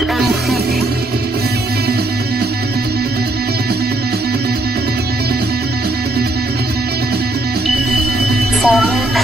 Sorry,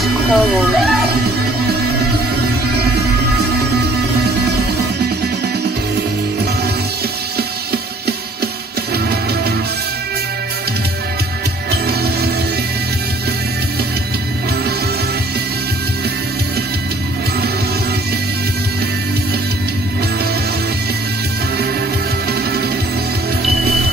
scrolling.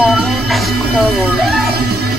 Savage Clover.